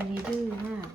วันนี้ดื้อมาก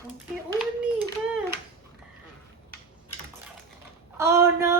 โอเคโอ้ยมันหนีค่ะ Oh no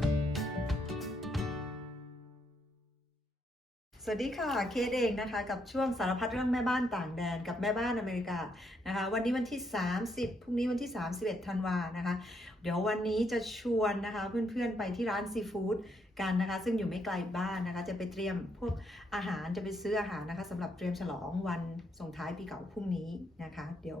สวัสดีค่ะ เคสเองนะคะ กับช่วงสารพัดเรื่องแม่บ้านต่างแดนกับแม่บ้านอเมริกานะคะ วันนี้วันที่ 30พรุ่งนี้วันที่ 31ธันวานะคะ เดี๋ยววันนี้จะชวนนะคะ เพื่อนๆไปที่ร้านซีฟู้ด กันนะคะ ซึ่งอยู่ไม่ไกลบ้านนะคะ จะไปเตรียมพวกอาหารจะไปซื้ออาหารนะคะสำหรับเตรียมฉลองวันส่งท้ายปีเก่าพรุ่งนี้นะคะ เดี๋ยว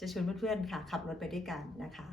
จะชวนเพื่อนๆค่ะ ขับรถไปด้วยกันนะคะ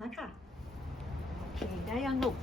มาค่ะโอเคได้ยังลูก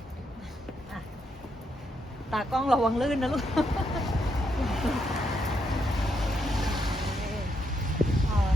ตากล้องระวังลื่นนะลูก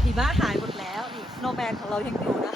หิมะหายหมดแล้วนี่โนแมนของเรายังอยู่นะ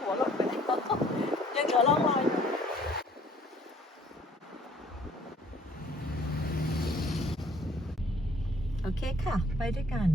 หัวหล่นไปแล้วยังเหลือร่องรอยอยู่โอเค่ะ ไปด้วยกัน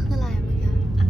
คืออะไรเมื่อกี้ อะ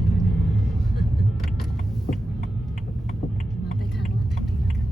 มาไปทางลัดทางนี้แล้วกัน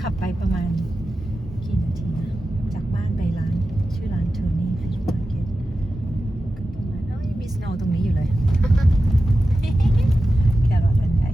ขับไปประมาณกี่นาทีนะ จากบ้านไปร้าน ชื่อร้านเทอร์นี่ฟิชมาร์เก็ตประมาณเอ้ยมีสโนว์ตรงนี้อยู่เลย แครอทอันใหญ่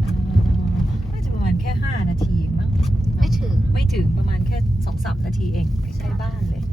เอ่อน่าจะประมาณแค่ 5 นาทีเองมั้ง ไม่ถึง ไม่ถึงประมาณแค่ สองสามนาทีเองใกล้บ้านเลย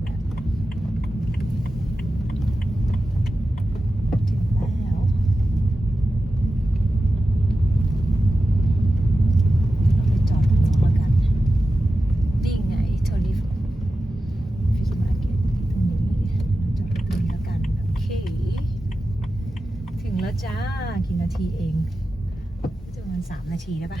สามนาทีได้ปะ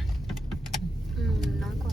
อืมน้อยกว่า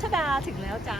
ชดาถึงแล้วจ้า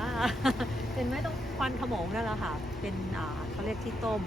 เป็นไหมต้องควันขโมงนั่นแหละค่ะ เป็นอ่าเขาเรียกที่ต้ม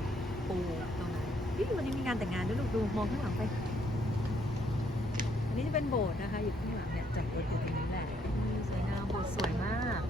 ปูตรงนั้นนี่วันนี้มีงานแต่งงานด้วยลูกดูมองข้างหลังไป อันนี้จะเป็นโบสถ์นะคะ อยู่ข้างหลังเนี่ยจากรถอยู่ตรงนี้แหละนี่สวยงามโบสถ์สวยมาก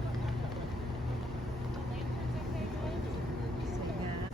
สวยงาม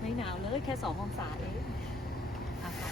ไม่หนาวเลยแค่สององศาเองอะค่ะ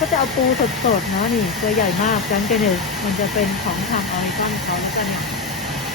ก็จะเอาปูสดๆเนาะนี่ตัวใหญ่มากจังกันเนี่ยมันจะเป็นของทางออริกอนเขาแล้วก็เนี่ย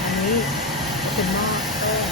อันนี้เป็นหม้อต้ม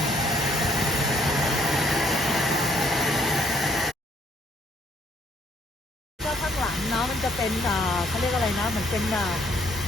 ก็ข้างหลังเนาะมันจะเป็นอ่าเขาเรียกอะไรนะเหมือนเป็น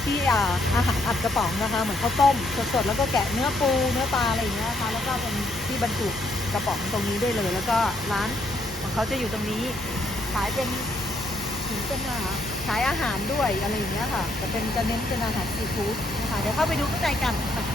ที่อ่าอาหารอัดกระป๋องนะคะ เหมือนข้าวต้มสดๆแล้วก็แกะเนื้อปูเนื้อปลาอะไรอย่างเงี้ยนะคะแล้วก็เป็นที่บรรจุกระป๋องตรงนี้ได้เลย แล้วก็ร้านของเขาจะอยู่ตรงนี้ขายเป็น เป็นอาหารขายอาหารด้วยอะไรอย่างเงี้ยค่ะแต่เป็นจะเน้นเป็นอาหารซีฟู้ดนะคะเดี๋ยวเข้าไปดูข้างในกันค่ะ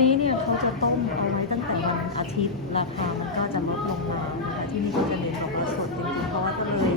นี้เนี่ยเขาจะต้มเอาไว้ตั้งแต่วันอาทิตย์ราคามันก็จะลดลงมานะคะที่นี่ก็จะเน้นบอกว่าสดจริงๆเพราะว่าก็เลย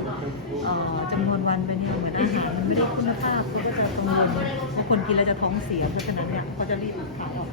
เอ่อจำนวนวันไปเนี่ยเหมือนอาหารมันไม่ได้คุณภาพเขาก็จะกังวลทุกคนกินแล้วจะท้องเสียเพราะฉะนั้นเนี่ยเขาจะรีบขายออก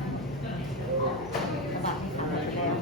กระบะที่ขายไปแล้ว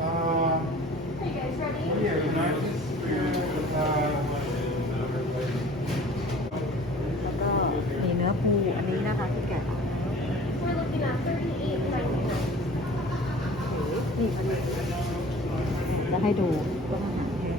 Uh, yeah, United Spirit, uh, แล้วก็มีเนื้อปูอันนี้นะคะที่แกะออกแล้วนี่พอดีจะให้ดูว่าอาหารแห้ง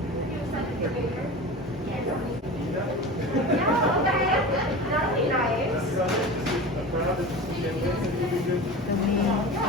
ตรงนี้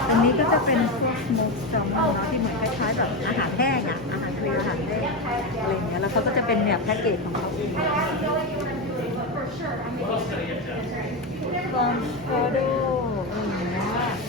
ตรงนี้ก็จะเป็นพวกสโมกแซลมอนเนาะที่เหมือนคล้ายๆแบบอาหารแห้งอะ อาหารทะเลอาหารแห้งอะไรอย่างเงี้ย แล้วเขาก็จะเป็นเนี่ยแพ็กเกจของเขาเองกอนโฟโดอะไรอย่างเงี้ย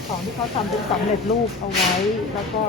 ของที่เขาทำเป็นสำเร็จรูปเอาไว้ แล้วก็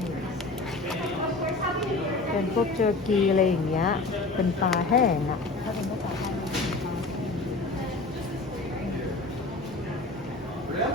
นี่ เป็นพวกเจอร์กีอะไรอย่างเงี้ย เป็นปลาแห้งอะถ้าเป็นพวกปลาแห้งแล้ว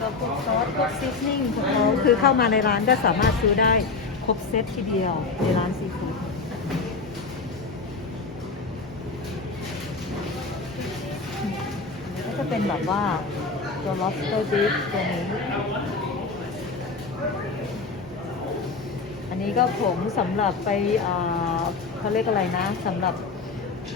ก็พวกซอสพวกซีซนิ่งของเขาคือเข้ามาในร้านก็สามารถซื้อได้ครบเซตทีเดียวในร้านซีฟู้ดก็จะเป็นแบบว่าตัว lobster beef ตัวนี้ อั นนี้ก็ผงสำหรับไปอ่าเขาเรียกอะไรนะสำหรับ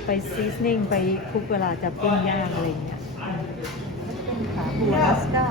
ไปซีซนิ่งไปคลุกเวลาจะปิ้งย่างอะไรอย่างเงี้ยอืมขาบัวลัสก้า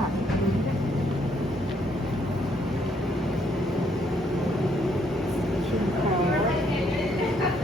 ชิมเขา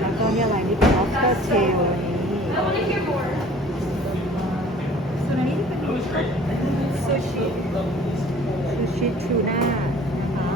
แล้วก็เนี่ยอะไรนี่เป็น lobster tail อันนี้ส่วนอันนี้ที่เป็นซูชิซูชิทูน่านะคะ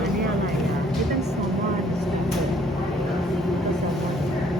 อันนี้อะไรคะนี่เป็นแซลมอนสเต็ก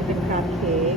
เป็นคราฟเค้ก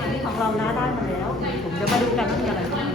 อันนี้ของเรานะได้มาแล้ว ผมจะมาดูกันว่ามีอะไรบ้าง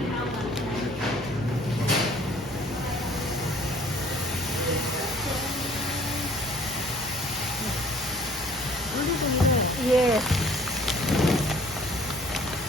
อุ๊ยดูตรงนี้เลยเย่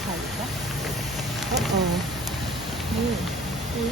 ไข่ปะโอ้โหนี่อุ้ย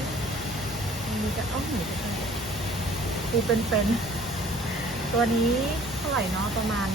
มันมีจะเอ้าหนูจะเป็นปู เป็นๆ ตัวนี้เท่าไหร่เนาะประมาณ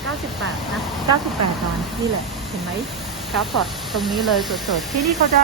98 นะ 98บาทนี่แหละ เห็นไหมครับพอตตรงนี้เลยสดๆ ที่นี่เขาจะ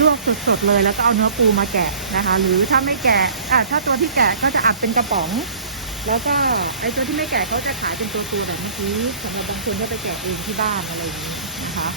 ลวกสดๆเลยแล้วก็เอาเนื้อปูมาแกะนะคะ หรือถ้าไม่แกะอะถ้าตัวที่แกะก็จะอัดเป็นกระป๋อง แล้วก็ไอ้ตัวที่ไม่แกะเขาจะขายเป็นตัวๆแบบเมื่อกี้สำหรับบางคนก็ไปแกะเองที่บ้านอะไรอย่างนี้นะคะ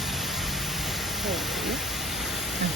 โอ้โหอืม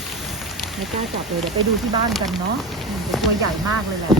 ไม่กล้าจับเลยเดี๋ยวไปดูที่บ้านกันเนาะอืมตัวใหญ่มากเลยแหละ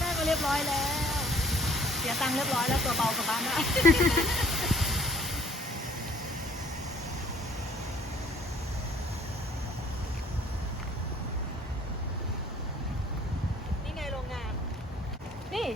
ได้มา เรียบร้อยแล้ว เสียตังค์เรียบร้อยแล้วตัวเบากลับบ้านได้ นี่ไงโรงงาน นี่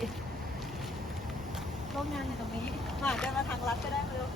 โรงงานอยู่ตรงนี้มาเดินมาทางลัดก็ได้มาเร็ว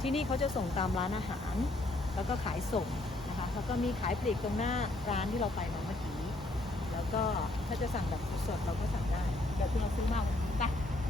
ที่นี่เขาจะส่งตามร้านอาหาร แล้วก็ขายส่งนะคะ แล้วก็มีขายปลีกตรงหน้าร้านที่เราไปมาเมื่อกี้ แล้วก็ถ้าจะสั่งแบบสดๆเราก็สั่งได้แบบที่เราซื้อมาวันนี้ไป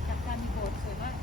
จากการมีโบสถ์สวยมาก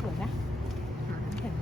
สวยนะหาน้ำแข็ง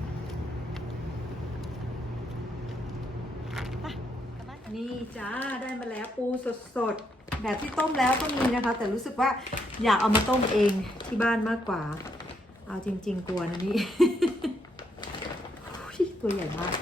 ไปนี่จ้า ได้มาแล้ว ปูสดๆ แบบที่ต้มแล้วก็มีนะคะ แต่รู้สึกว่าอยากเอามาต้มเองที่บ้านมากกว่า เอาจริง ๆ กลัวนะนี่อุ๊ยตัวใหญ่มาก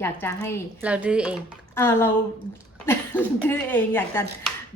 อยากจะให้ เราดื้อเองอ่าเราคือเองอยากจะ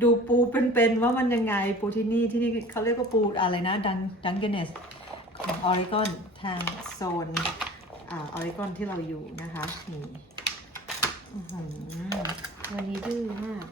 ดูปูเป็นๆว่ามันยังไงปูที่นี่ที่นี่เขาเรียกว่าปูอะไรนะดังดังเกเนสของออริกอนทางโซนอ่าออริกอนที่เราอยู่นะคะนี่อื้อหือ วันนี้ดื้อมาก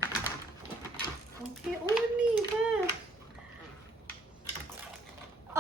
โอเคอุ้ยมันหนีบมาก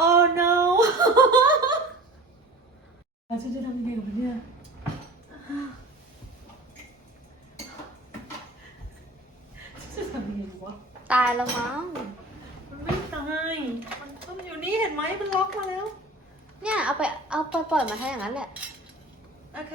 Oh no เราจะทำยังไงกับมันเนี่ยจะทำยังไงดีวะ ตายแล้วมั้ง มันไม่ตาย มันมันอยู่นี่เห็นไหมมันล็อกมาแล้ว เนี่ยเอาไปเอาไปปล่อยมาให้อย่างนั้นแหละ โอเค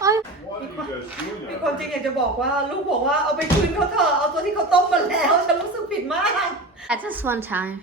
เอ้ย What are you guys doing มี out ความจริงอยากจะบอกว่าลูกบอกว่าเอาไปคืนเขาเถอะเอาตัวที่เขาต้มมาแล้วฉันรู้สึกผิดมาก at just one time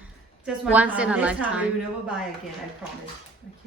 Just Once in a Next time lifetime. we will never buy again I promise โอเค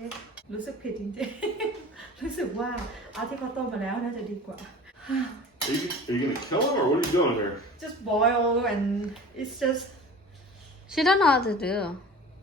รู้สึกผิดจริงๆ รู้สึกว่าเอาที่เขาต้มมาแล้วน่าจะดีกว่า Are you, are you gonna kill him or what are you doing here? just boil and it's just she don't know how to do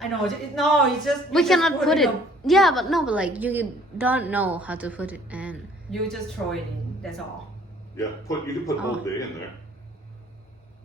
I know it, no it's just you we just cannot put it in yeah but no but like you don't know how to put it in the- you just throw it in that's all Yeah, put you can put Oh. Old Bay in there.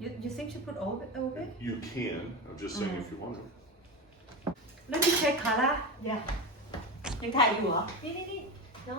you you think you put all of it all of it You can. I'm just saying Mm. if you want to. Let me check color. Yeah. ยังถ่ายอยู่เหรอ นี่นี่นี่ No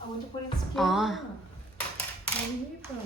I want to put it skin อ๋ออันนี้เปล่า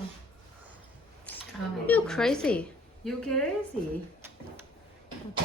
you crazy You crazy โอเค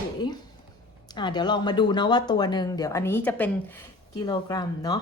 อ่า เดี๋ยวลองมาดูนะว่าตัวหนึ่ง เดี๋ยวอันนี้จะเป็นกิโลกรัมเนาะ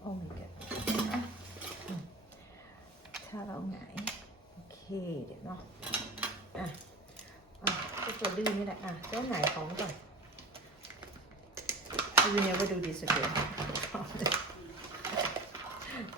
โอ้ my god ถ้าเราไงายโอเคเดี๋ยวเนาะอะอะก็ตัวดื้อนี่แหละอะเจ้าไหนายของก่อน I will never do this again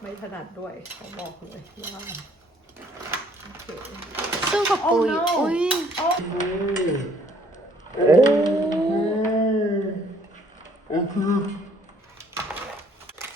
ไม่ถนัดด้วยเขาบอกเลยว่าโอเคสู้กับปุย Oh no อุ้ย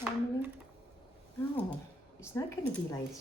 How No it's not gonna be like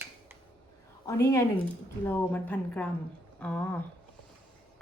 อ๋อนี่ไงหนึ่งกิโลมันพันกรัม อ๋อ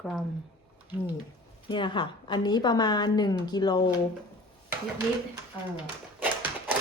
กรัม นี่ เนี่ยค่ะ อันนี้ประมาณหนึ่งกิโลนิดๆ เออ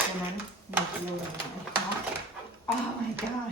ประมาณหนึ่งกิโลหน่อยๆเนาะ Oh my god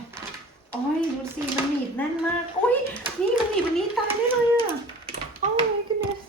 โอ้ยดูสิมันหนีบแน่นมากโอ้ยนี่มันหนีบวันนี้ตายได้เลยอะ Oh my goodness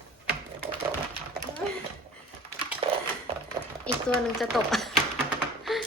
อีกตัวหนึ่งจะตก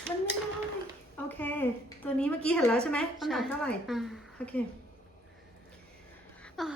มันไม่ได้ โอเค ตัวนี้เมื่อ กี้เห็นแล้วใช่ไหมน้ำหนักเท่าไหร่อ่าโอเคอะ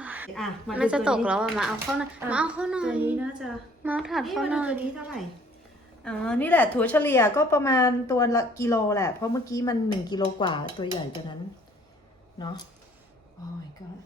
าดูมันจะตกนี้แล้วอะมาเอาเข้าหน่อยอะมาเอาเข้าหน่อตัวยนี้น่าจะมาเอาถาดนี่เข้ามาหดูน่อตัยวนี้เท่าไหร่อ๋อนี่แหละถั่วเฉลี่ยก็ประมาณตัวละกิโลแหละ เพราะเมื่อกี้มันหนึ่งกิโลกว่าตัวใหญ่กว่านั้นเนาะโอ้ my god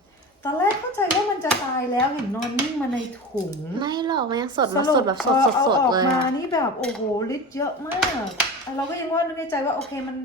ตอนแรกเข้าใจว่ามันจะตายแล้วเห็นนอนนิ่งมาในถุง ไม่หรอกมันยังสดมาสรุดปแบบสดอาสดอาสดออกเลยมาอะนี่แบบโอ้โหลิตรเยอะมากอะเราก็ยังว่านึกในใจว่าโอเคมัน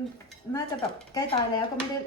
น่าจะแบบใกล้ตายแล้วก็ไม่ได้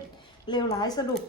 เลวร้ายสรุป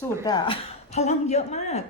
สุดๆอะ พลังเยอะมาก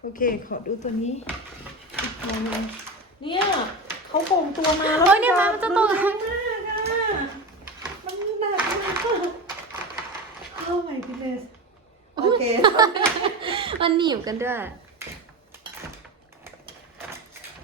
โอเค ขอดูตัวนี้อีกตัวหนึงเนี่ยเขาโป่งตัวมาแล้วโอ้ยเนี่ยมันจะตกรุนแรงมากอะมันหนักมากโอ้ my goodness โอเค มันหนีบกันด้วย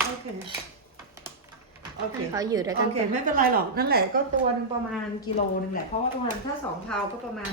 โอเค โอเคเขาอยู่ด้วยกันโอเค ไม่เป็นไรหรอกนั่นแหละก็ตัวหนึงประมาณกิโลหนึงแหละเพราะว่าประมาณถ้าสองพาวก็ประมาณ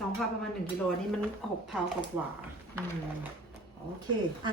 สองพาวประมาณหนึ่งกิโลนี่มันหกพาวกว่าๆอืมโอเคอะ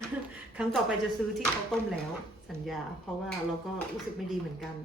ครั้งต่อไปจะซื้อที่เขาต้มแล้ว สัญญา เพราะว่าเราก็รู้สึกไม่ดีเหมือนกัน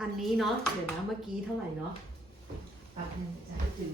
อันนี้เนาะเดี๋ยวนะเมื่อกี้เท่าไหร่เนาะแป๊บนึงจะให้ดู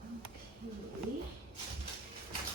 โอเค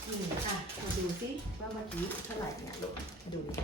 อืมอะมาดูซิว่าเมื่อกี้เท่าไหร่เนี่ยลูกมาดูดิ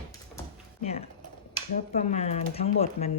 เนี่ย ก็ประมาณทั้งหมดมัน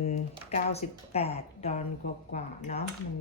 98 ดอลกว่าๆเนาะมัน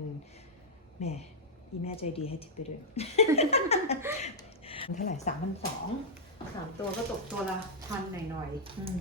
แหม่อีแม่ใจดีให้ทิปไปด้วยมันเท่าไหร่สามพันสองสามตัวก็ตกตัวละพันหน่อยๆอืม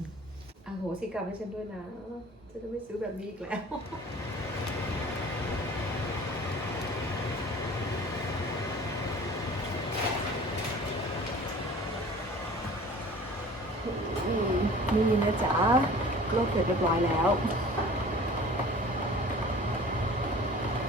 อโหสิกรรมให้ฉันด้วยนะจะได้ไม่ซื้อแบบนี้อีกแล้วอืมนี่นะจ๊ะ โลกเสร็จเรียบร้อยแล้ว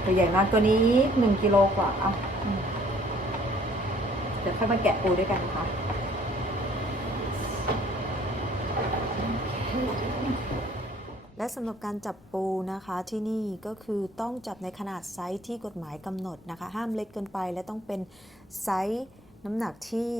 ตัวใหญ่มากตัวนี้หนึ่งกิโลกว่าอืมเดี๋ยวค่อยมาแกะปูด้วยกันนะคะและสำหรับการจับปูนะคะที่นี่ก็คือต้องจับในขนาดไซส์ที่กฎหมายกำหนดนะคะ ห้ามเล็กเกินไปและต้องเป็นไซส์น้ำหนักที่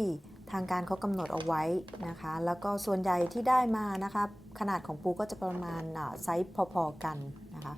ทางการเขากำหนดเอาไว้นะคะ แล้วก็ส่วนใหญ่ที่ได้มานะคะขนาดของปูก็จะประมาณไซส์พอๆกันนะคะ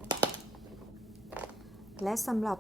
และสำหรับ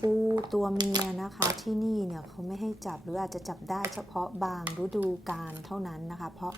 ปูตัวเมียนะคะที่นี่เนี่ยเขาไม่ให้จับหรืออาจจะจับได้เฉพาะบางฤดูกาลเท่านั้นนะคะ เพราะ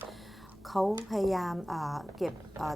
เขาพยายามเก็บ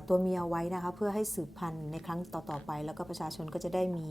ตัวเมียไว้นะคะ เพื่อให้สืบพันธุ์ในครั้งต่อๆไป แล้วก็ประชาชนก็จะได้มี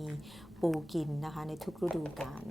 ปูกินนะคะในทุกฤดูกาล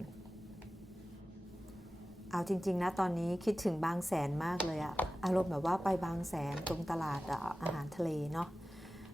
เอาจริง ๆ นะตอนนี้คิดถึงบางแสนมากเลยอะอารมณ์แบบว่าไปบางแสนตรงตลาดอะอาหารทะเลเนาะ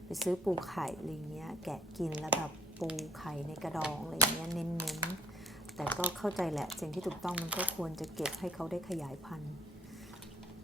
ไปซื้อปูไข่อะไรเงี้ยแกะกินแล้วแบบปูไข่ในกระดองอะไรเงี้ยเน้นๆ แต่ก็เข้าใจแหละสิ่งที่ถูกต้องมันก็ควรจะเก็บให้เขาได้ขยายพันธุ์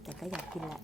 แต่ก็อยากกินแหละ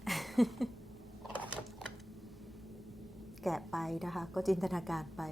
แกะไปนะคะ ก็จินตนาการไป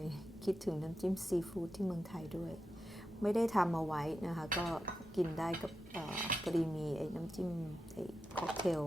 คิดถึงน้ำจิ้มซีฟู้ดที่เมืองไทยด้วย ไม่ได้ทำเอาไว้นะคะ ก็กินได้กับเอ่อพอดีมีไอ้น้ำจิ้มไอ้ค็อกเทล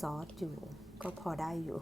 ซอสอยู่ ก็พอได้อยู่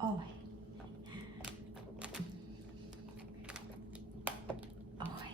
โอ้ย โอ้ย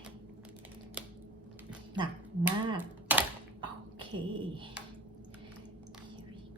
หนักมาก โอเค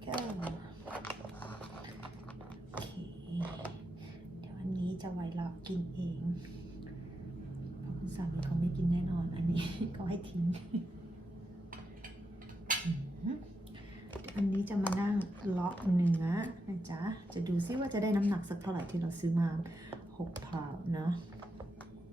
Here we go โอเค เดี๋ยวอันนี้จะไว้รอกินเอง เพราะคุณสามีเขาไม่กินแน่นอน อันนี้ เขาให้ทิ้งอืมอันนี้จะมานั่งเลาะเนื้อนะ จะดูซิว่าจะได้น้ำหนักสักเท่าไหร่ที่เราซื้อมาหกพาวเนาะ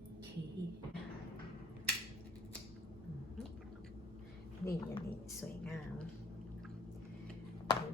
โอเคนี่อันนี้สวยงาม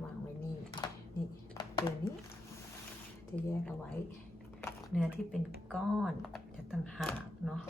วางไว้นี่ นี่ตัวนี้ จะแยกเอาไว้ เนื้อที่เป็นก้อนจะต่างหากเนาะ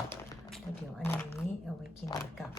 แล้วเดี๋ยวอันนี้เอาไว้กินกับ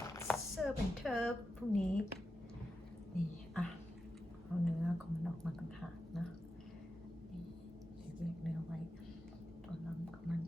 เซอร์เป็นเทิร์ฟพวกนี้ นี่ อะ เอาเนื้อของมันออกมาต่างหากนะ นี่ยกเนื้อไว้ ตัวลำของมัน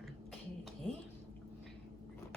โอเค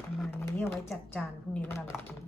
ประมาณนี้เอาไว้จัดจานพรุ่งนี้เวลาเรากิน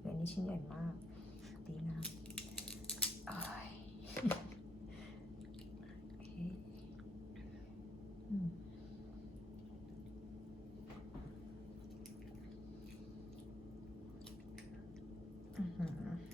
เดี๋ยวนี้ชิ้นใหญ่มากดีนะอ้าย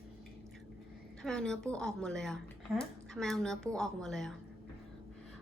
โไมเอาเนื้อปูออกหมดเลยอะฮะทำไมเอาเนื้อปูออกหมดเลยอะ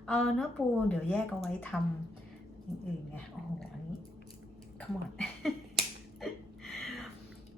เออเนื้อปูเดี๋ยวแยกเอาไว้ทำอย่างอื่นไงโอ้โหอันนี้ขมอด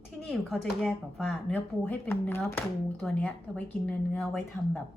ที่นี่เขาจะแยกแบบว่า เนื้อปูให้เป็นเนื้อปูตัวเนี้ยจะไว้กินเนื้อเนื้อไว้ทำแบบ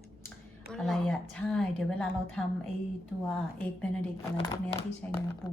อะไรอะ่ะใช่ เดี๋ยวเวลาเราทำไอตัวเอกเบนเดกอะไรพวกเนี้ยที่ใช้เนื้อปู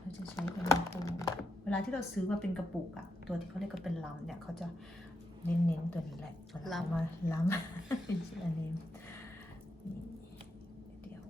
เราจะใช้เป็นเนื้อปูเวลาที่เราซื้อมาเป็นกระปุกอะตัวที่เขาเรียกก็เป็นลำเนี่ยเขาจะ เน้นๆตัวนี้แหละเวลาเอามาล้ำเป็นชื่ออันนี้นี่เดี๋ยว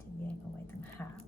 จะแยกเอาไว้ต่างหาก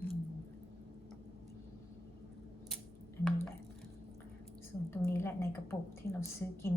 อืมอันนี้แหละ ส่วนตรงนี้แหละในกระปุกที่เราซื้อกิน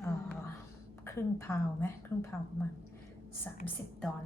เอ่อครึ่งพาวไหมครึ่งพาวประมาณ 30 ดอล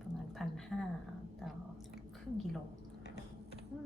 ประมาณพันห้าต่อครึ่งกิโลอืม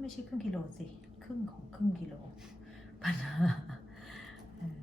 ไม่ใช่ครึ่งกิโลสิ ครึ่งของครึ่งกิโลปัญหาเออ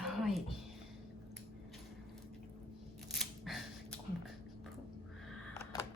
อ้อยคุณ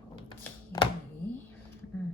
โอเคอืม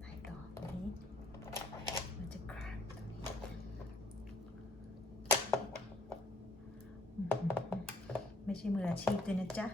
ไปต่อตรงนี้ มันจะคราดตรงนี้อื้อหือไม่ใช่มืออาชีพด้วยนะจ๊ะ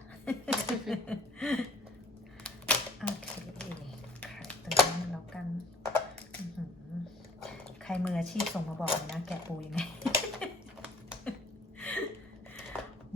โอเคคราดตรงนี้แล้วกันอื้อหือใคร มืออาชีพส่งมาบอกเลยนะแกะปูยังไง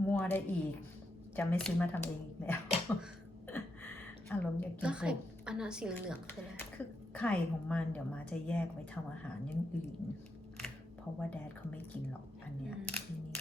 มัวได้อีก จะไม่ซื้อมาทำเองอีกแล้ว อารมณ์อยากกิแล้นวไข่ปูอันนั้นสีเหลืองๆคืออะไรคือไข่ของมันเดี๋ยวมาจะแยกไว้ทำอาหารอย่างอื่น เพราะว่าแดดเขาไม่กินหรอกอันเนี้ยที่นี่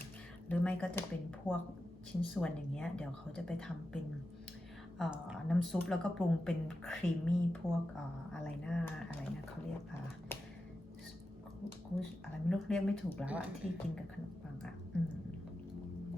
หรือไม่ก็จะเป็นพวกชิ้นส่วนอย่างเงี้ย เดี๋ยวเขาจะไปทำเป็นเอ่อน้ำซุปแล้วก็ปรุงเป็นครีมมี่พวกเอ่ออะไรนะอะไรนะเขาเรียกอ่า กูสอะไรไม่รู้เรียกไม่ถูกแล้วอะที่กินกับขนมปังอะอืม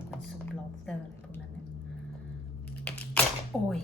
เป็นซุป lobster อะไรพวกนั้นนะโอเคโอ้ย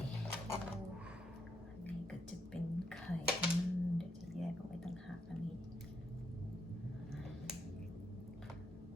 อันนี้ก็จะเป็นไข่อืมเดี๋ยวจะแยกเอาไว้ต่างหากอันนี้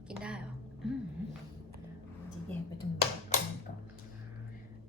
กินได้เหรออืมจะแยกไปตรงนี้ก่อน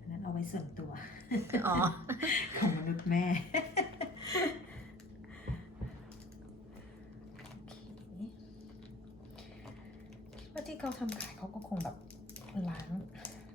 อันนั้นเอาไว้ส่วนตัว อ๋อ ของมนุษย์แม่ โอเคคิดว่าที่เขาทำขายเขาก็คงแบบล้าง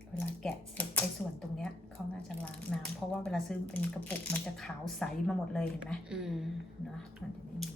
เวลาแกะเสร็จไอ้ส่วนตรงเนี้ยเขาน่าจะล้างน้ำเพราะว่าเวลาซื้อเป็นกระปุกมันจะขาวใสมาหมดเลยเห็นไหม อืม เนาะมันจะไม่มี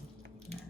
มา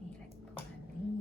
นี่แหละประมาณนี้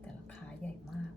แต่ราคาใหญ่มาก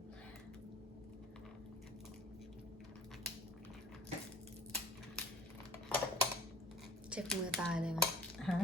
เจ็บมือตายเลยมั้ย ฮะ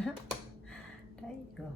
ได้อยู่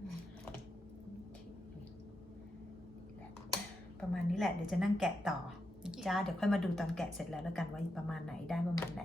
อืมประมาณนี้แหละ เดี๋ยวจะนั่งแกะต่อจ้า เดี๋ยวค่อยมาดูตอนแกะเสร็จแล้วแล้วกันว่าประมาณไหนได้ประมาณไหน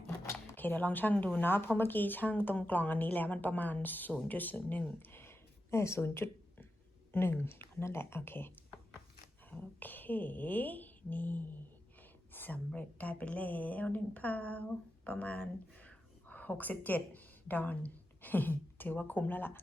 โอเคเดี๋ยวลองช่างดูเนาะเพราะเมื่อกี้ช่างตรงกล่องอันนี้แล้วมันประมาณ 0.01เอ้ย0.1 นั่นแหละโอเคโอเค นี่สำเร็จได้ไปแล้วหนึ่งพาวประมาณ 67 ดอน ถือว่าคุ้มแล้วล่ะ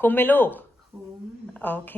คุ้มไหมลูก คุ้ม โอเค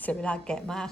เสียเวลาแกะมาก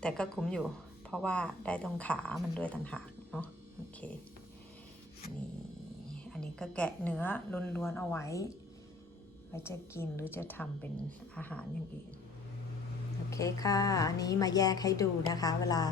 แต่ก็คุ้มอยู่ เพราะว่าได้ตรงขามันด้วยต่างหากเนาะโอเคนี่อันนี้ก็แกะเนื้อล้วนๆเอาไว้ไว้จะกินหรือจะทำเป็นอาหารอย่างอื่นโอเคค่ะ อันนี้มาแยกให้ดูนะคะ เวลา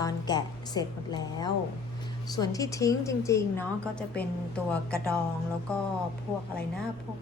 ตอนแกะเสร็จหมดแล้ว ส่วนที่ทิ้งจริง ๆ เนาะก็จะเป็นตัวกระดองแล้วก็พวกอะไรนะพวก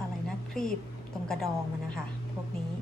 อะไรนะครีบตรงกระดองมันนะคะ พวกนี้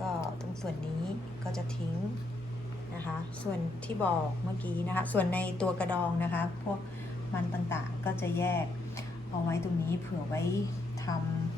ก็ตรงส่วนนี้ก็จะทิ้งนะคะ ส่วนที่บอกเมื่อกี้นะคะ ส่วนในตัวกระดองนะคะ พวกมันต่างๆก็จะแยกเอาไว้ตรงนี้เผื่อไว้ท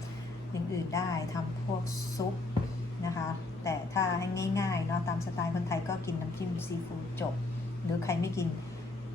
ำอย่างอื่นได้ทำพวกซุปนะคะ แต่ถ้าให้ง่ายๆเนาะตามสไตล์คนไทยก็กินน้ำจิ้มซีฟู้ดจบ หรือใครไม่กิน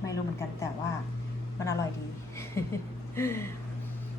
ไม่รู้เหมือนกันแต่ว่ามันอร่อยดี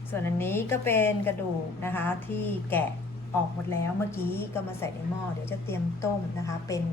ส่วนอันนี้ก็เป็นกระดูกนะคะที่แกะ ออกหมดแล้วเมื่อกี้ก็มาใส่ในหม้อเดี๋ยวจะเตรียมต้มนะคะ เป็น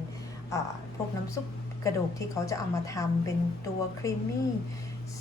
พวกน้ำซุปกระดูกที่เขาจะเอามาทำเป็นตัวครีมมี่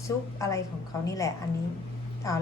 ซุปอะไรของเขานี่แหละ อันนี้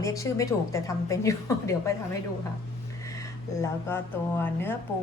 เรียกชื่อไม่ถูกแต่ทำเป็นอยู่ เดี๋ยวไปทำให้ดูค่ะ แล้วก็ตัวเนื้อปู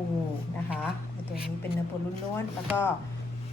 นะคะตัวนี้เป็นเนื้อปูล้วนๆแล้วก็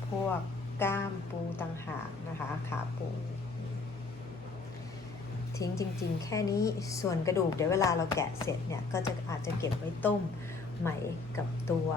พวกก้ามปูต่างหากนะคะขาปู ทิ้งจริง ๆ แค่นี้ส่วนกระดูกเดี๋ยวเวลาเราแกะเสร็จเนี่ยก็จะอาจจะเก็บไว้ต้มใหม่กับตัว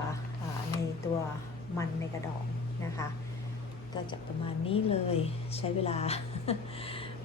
ในตัวมันในกระดองนะคะ ก็จะประมาณนี้เลยใช้เวลา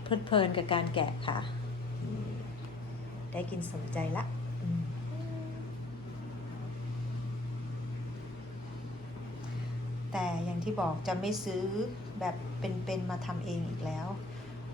เพลิดเพลินกับการแกะค่ะ ได้กินสมใจละแต่อย่างที่บอกจะไม่ซื้อแบบเป็นๆมาทำเองอีกแล้ว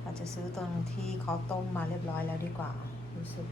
เราจะซื้อตรงที่เขาต้มมาเรียบร้อยแล้วดีกว่า รู้สึก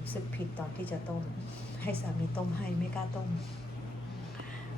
รู้สึกผิดตอนที่จะต้ม ให้สามีต้มให้ไม่กล้าต้ม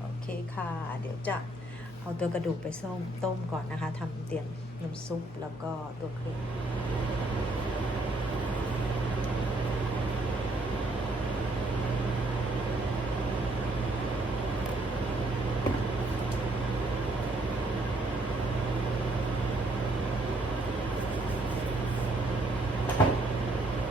โอเคค่ะ เดี๋ยวจะเอาตัวกระดูกไปส้มต้มก่อนนะคะทำเตรียมน้ำซุปแล้วก็ตัวเครื่อง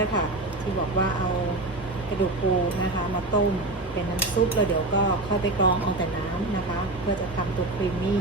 อันนี้แหละค่ะ ที่บอกว่าเอากระดูกปูนะคะ มาต้มเป็นน้ำซุปแล้วเดี๋ยวก็ค่อยไปกรองเอาแต่น้ำนะคะ เพื่อจะทำตัวครีมมี่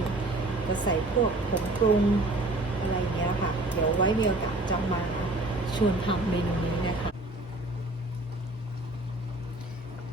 ก็ใส่พวกผงปรุงอะไรอย่างเงี้ยค่ะ เดี๋ยวไว้มีโอกาสจะมาชวนทำเมนูนี้นะคะ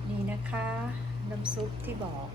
นี่นะคะ น้ำซุปที่บอก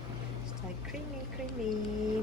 ใส่ครีมมี่ครีมมี่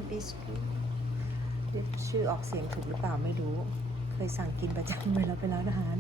บิสกิตชื่อออกเสียงถูกหรือเปล่าไม่รู้ เคยสั่งกินประจำเวลาไปร้านอาหาร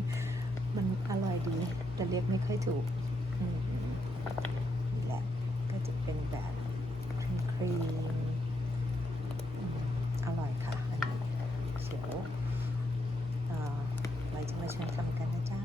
มันอร่อยดีแต่เรียกไม่ค่อยถูกนี่แหละก็จะเป็นแบบครีมครีมอร่อยค่ะอันนี้เดี๋ยวเอ่อไว้จะมาชิญทำกันนะจ๊ะ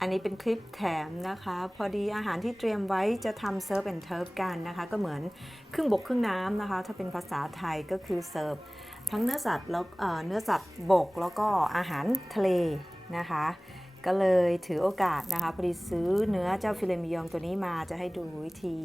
อันนี้เป็นคลิปแถมนะคะ พอดีอาหารที่เตรียมไว้จะทำเซิร์ฟแอนเทิร์ฟกันนะคะ ก็เหมือนครึ่งบกครึ่งน้ำนะคะ ถ้าเป็นภาษาไทยก็คือเสิร์ฟทั้งเนื้อสัตว์แล้วเนื้อสัตว์บกแล้วก็อาหารทะเล นะคะ ก็เลยถือโอกาสนะคะพอดีซื้อเนื้อเจ้าฟิเลมิยองตัวนี้มาจะให้ดูวิธี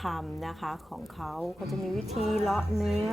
ทำนะคะของเขาเขาจะมีวิธีเลาะเนื้อ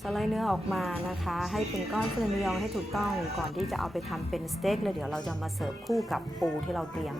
สไลด์เนื้อออกมานะคะ ให้เป็นก้อนฟิเลมิยองให้ถูกต้องก่อนที่จะเอาไปทำเป็นสเต็กแล้วเดี๋ยวเราจะมาเสิร์ฟคู่กับปูที่เราเตรียม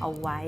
เอาไว้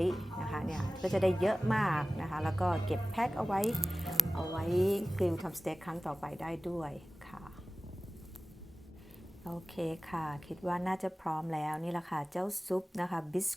นะคะเนี่ยก็จะได้เยอะมากนะคะ แล้วก็เก็บแพ็คเอาไว้เอาไว้กริลทำสเต็กครั้งต่อไปได้ด้วย โอเคค่ะ คิดว่าน่าจะพร้อมแล้วนี่แหละค่ะ เจ้าซุปนะคะบิส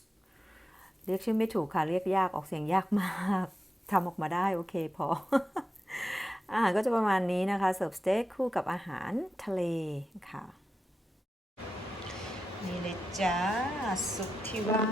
เรียกชื่อไม่ถูกค่ะ เรียกยากออกเสียงยากมากทำออกมาได้โอเคพอ อาหารก็จะประมาณนี้นะคะ เสิร์ฟสเต็กคู่กับอาหารทะเลค่ะ นี่เลยจ้าซุปที่ว่า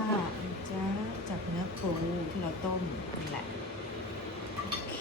จ้าจากเนื้อปูที่เราต้มนี่แหละ โอเค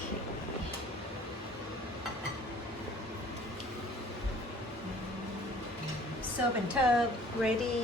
Serve and serve ready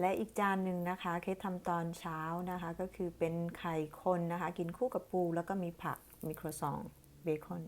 และอีกจานหนึ่งนะคะ เคสทำตอนเช้านะคะ ก็คือเป็นไข่คนนะคะ กินคู่กับปู แล้วก็มีผักมีครัวซองเบคอน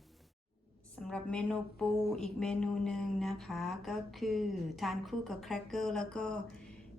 สำหรับเมนูปูอีกเมนูหนึ่งนะคะ ก็คือทานคู่กับแครกเกอร์แล้วก็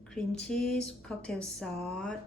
ครีมชีสค็อกเทลซอส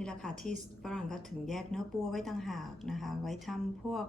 นี่แหละค่ะที่ฝรั่งก็ถึงแยกเนื้อปูไว้ต่างหากนะคะ ไว้ทำพวก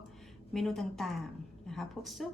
เมนูต่างๆนะคะ พวกซุป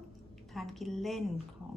ทานกินเล่นของ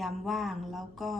ยามว่างแล้วก็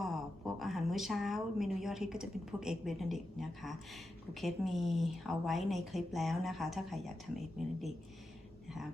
พวกอาหารมื้อเช้า เมนูยอดฮิตก็จะเป็นพวกเอ็กเบนเดกนะคะครูเคสมีเอาไว้ในคลิปแล้วนะคะ ถ้าใครอยากทำเอ็กเบนเดกนะคะ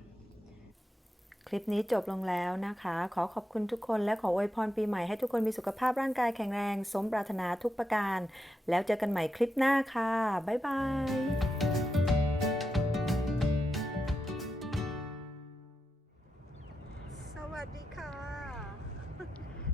ลิปนี้จบลงแล้วนะคะ ขอขอบคุณทุกคนและขออวยพรปีใหม่ให้ทุกคนมีสุขภาพร่างกายแข็งแรง สมปรารถนาทุกประการ แล้วเจอกันใหม่คลิปหน้าค่ะ บ๊ายบาย